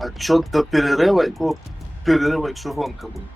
А чо до перерива, якого перерива, якщо гонка буде?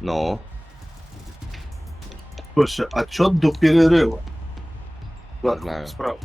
Ну. Пише, а чо до перерива? Знаю. справа.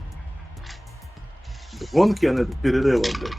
До гонки, а не до перерива, блядь.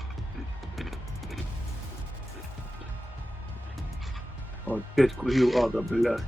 О, п'ять кругів ада, блядь.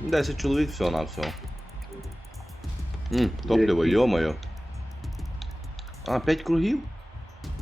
10 чоловік всього на. Ммм, топливо, йомаю. А, 5 кругів?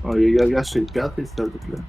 А я, я, я ще й п'ятий сяду, блядь.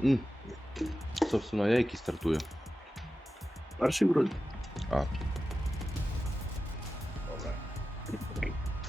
Ммм. Собственно, я який стартую. Перший вроді. А.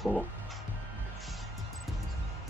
О.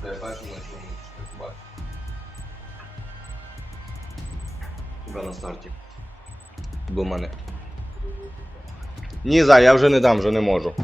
Це я перший на чому бачу. Тебе на старті. Бо мене. Ні, за, я вже не дам, вже не можу.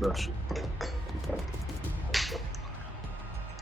Даш.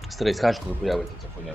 Старий, скажеш, коли появиться ця хуйня.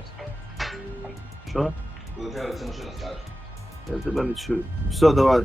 Що? Коли появиться машина, скажеш. Я тебе не чую. Все, давай.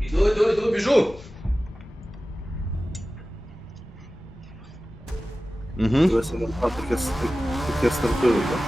Іду, іду, іду, біжу! Угу. Дивися на два таке, с- таке стартує, так.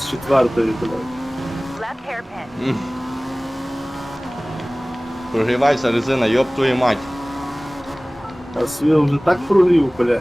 З четвертої давай. Left hairpin. Прогрівайся, резина, йоб твою мать. А свій вже так прогрів, блядь.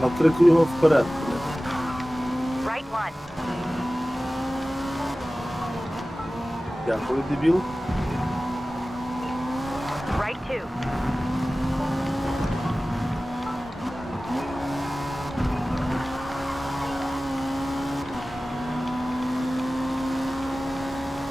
На три круги вперед, блядь. Right one. Дякую, дебіл. Right two.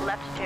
Left two.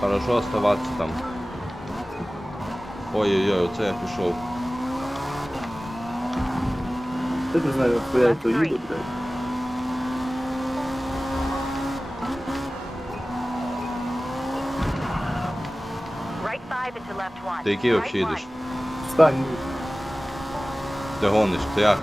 Хорошо оставатися там. Ой-ой-ой, оце я пішов. Ти не знаю, як я то їду, блядь. Ти який взагалі їдеш? Встань, Ти гониш, ти як?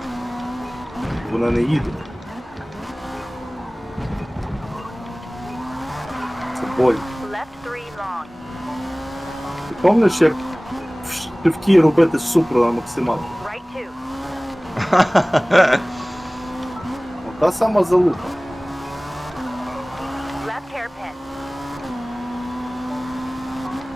вона не їде. Long. Ти пам'ятаєш, як в шрифті робити супру на максималку? Right two. Та сама залупа.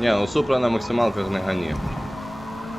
Ні, ну супра на максималках не гані.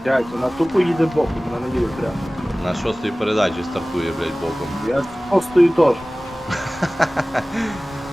Дядь, вона тупо їде боком, вона не їде прямо. На шостій передачі стартує, блядь, боком. Я просто і теж.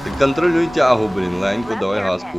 Ти контролюй тягу, блін, ленько, давай газку.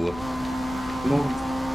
Ну,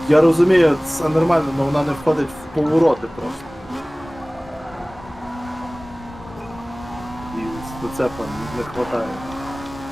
я розумію, це нормально, але вона не входить в повороти просто. І з прицепа не вистачає.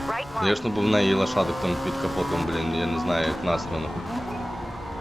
Right one. Звісно, бо в неї лошадок там під капотом, блін, я не знаю, як насрано.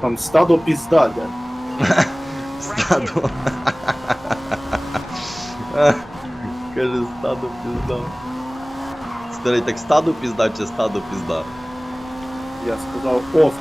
Там стадо пізда, дядь. Стадо. Каже, стадо пізда. Старий, так стадо пізда чи стадо пізда? Я сказав оф,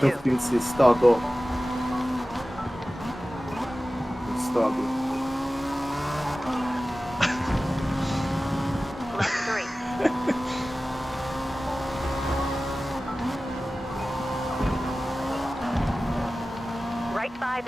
ти в кінці стадо. Стадо.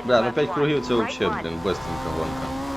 Бля, ну 5 кругів це вообще, блін, быстренька гонка.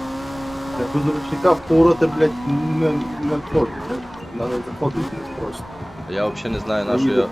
Я без ручника в повороти, блядь, не, не входить, блядь. Надо заходити просто. Я взагалі не знаю, на що я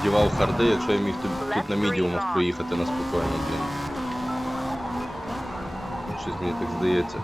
вдівав харди, якщо я міг тут, тут на мідіумах проїхати на спокійно, блін. Щось мені так здається.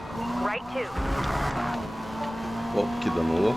Оп, кидануло.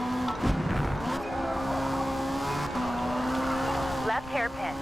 Left hairpin.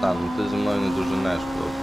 Братан, ну ти зі мною не дуже неш просто.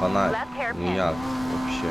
Фанат Left hairpin. ніяк вообще.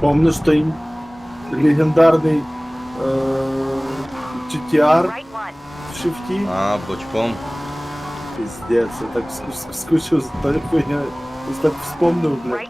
Помниш той легендарний е, GTR Right one. в шифті? А, бочком. Пиздец, я так ск- скучив за тою хуйньою. Ось так вспомнив, блядь.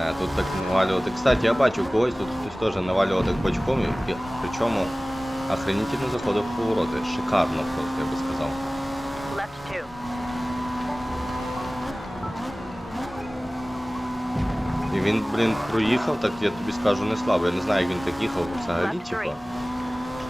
Right two. Не, тут так навалювати. Кстати, я бачу когось, тут хтось теж навалював так бочком, і, причому охренительно заходив в повороти. Шикарно просто, я би сказав. І він, блін, проїхав, так я тобі скажу не слабо. Я не знаю, як він так їхав взагалі, типа.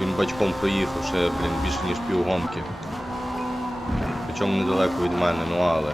Він бачком проїхав ще, блін, більше ніж півгонки. Причому недалеко від мене, ну але.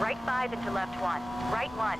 Right five into left one. Right one.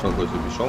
Що, хтось обійшов?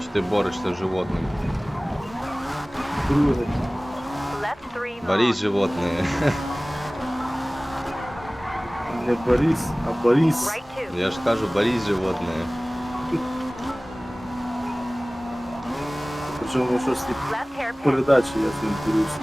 Чи ти борешся з животним? Другий. Left three Борись long. животне. Не Борис, а Борис. Right two. Я ж кажу, борись животне. Причому щось і Left hairpin. передачі я з ним дивився.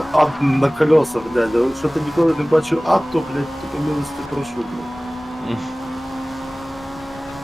Це ад на колесах, блядь. Якщо ти ніколи не бачив ад, то, блядь, то помилості прошу, блядь.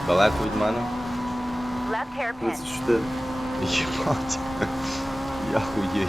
Далеко від мене? Left hairpin. 34. Єбать. Я хуєю.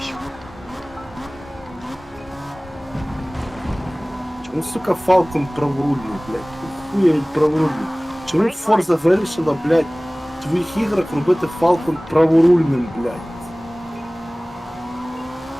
Чому, сука, Falcon праворульний, блядь? Хуя він праворульний. Чому Forza вирішила, блядь, в твоїх іграх робити Falcon праворульним, блядь?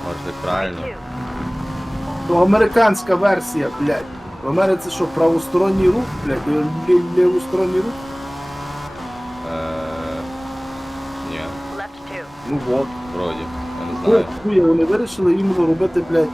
Може правильно. То американська версія, блядь. В Америці що, правосторонній рух, блядь, лі- лі- лівосторонній рух? Е, Ні, Left two. Ну вот. вроді. Я не Ну, знаю. хуя, вони вирішили іменно робити, блядь,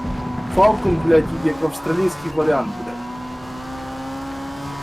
Falcon, блядь, як австралійський варіант, блядь.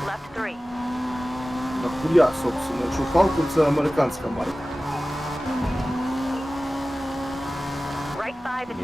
Left three. Нахуя, собственно, якщо Falcon це американська марка.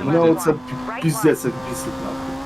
Ну, пі- Right піздець як бісить, нахуй.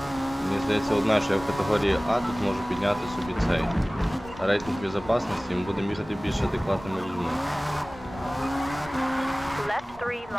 Мені здається, одна, що я в категорії А тут можу підняти собі цей рейтинг безпечності, і ми будемо їхати більш адекватними людьми.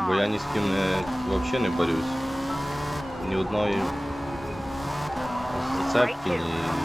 Бо я ні з ким не взагалі не борюсь. Ні одної зацепки, ні,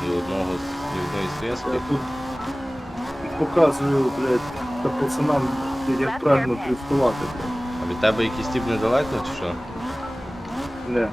ні одного з- ні одної Я тут показую, блядь, та пацанам, як правильно дрифтувати, блядь. А від тебе якийсь тип недалеко чи що? Не.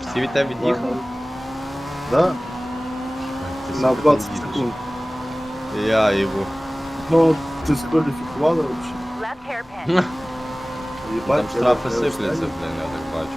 Всі від тебе від'їхали? Да? Ти На сука, 20 там їдеш. секунд. Я його. Ну, ти скваліфікували вообще? Left hairpin. Єбать, Там я штрафи не сипляться, останній. блін, я так бачу.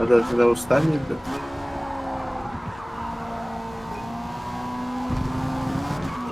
А де ти не останній, блядь?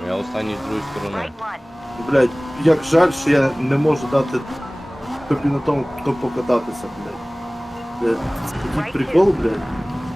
Я останній з другої сторони. Right one. Блядь, як жаль, що я не можу дати тобі на тому, хто покататися, блядь. Блядь, це такий прикол, блядь,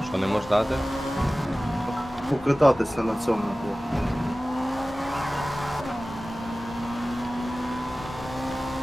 Що не можеш дати? покататися на цьому, блядь.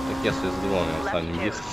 Так я собі задоволений останнім їхати.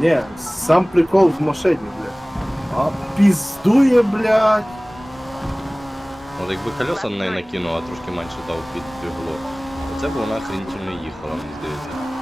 Ні, сам прикол в машині, блядь. А піздує, блядь. От якби колеса на неї накинув, а трошки менше дав під двигло. Оце б вона охренительно їхала, мені здається.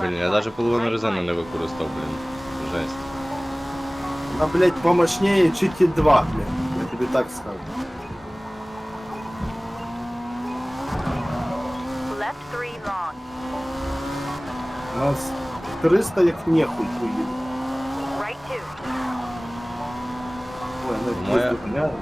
Блін, я навіть половину one. не використав, блін. Жесть. А, блядь, помощнее GT2, блядь. Я тобі так скажу. Left three long. У нас 300 як нехуй поїде. Right two. Не Моя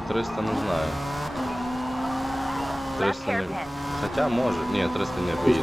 300 не знаю. 300 не... Хоча може. Ні, 300 не поїде.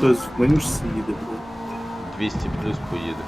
Тобто в менюшці їде, блядь. 200 плюс поїде.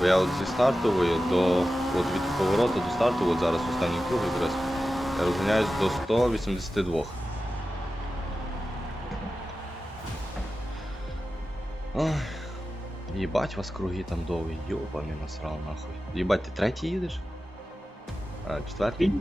Бо я от зі стартової до. От від повороту до старту, от зараз останній круг якраз. Я розганяюсь до 182. Ой. Єбать вас круги там довгі, йобаний насрав нахуй. Єбать, ти третій їдеш? А, четвертий?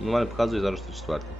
Ну, мене показує зараз, що четвертий.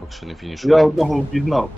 Поки що не фінішував. Я одного обігнав.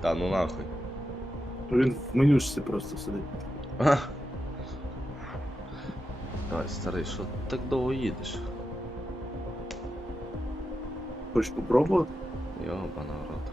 Та ну нахуй. Він в менюшці просто сидить. Ага. Ой, старий, що ти так довго їдеш? Хочеш попробувати? Йобана в рот.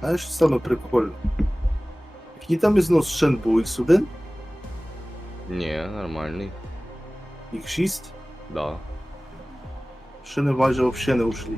Знаєш, що саме прикольно? Який там ізнос шин був X1, Ні, нормальний. X6, Да. шини майже взагалі не ушли.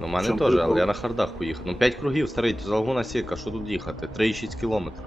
Ну, в мене Чому теж, але прикол? я на хардах поїхав. Ну 5 кругів, старий, залгона сіка, що тут їхати? 3,6 кілометра.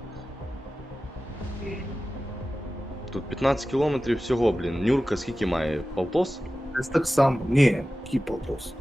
Тут 15 кілометрів всього, блін. Нюрка скільки має? Полтос? Десь так само. Ні, який полтос.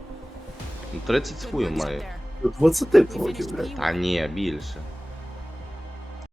Ну 30 з хуєм має. До 20 років, блядь. Та ні, більше.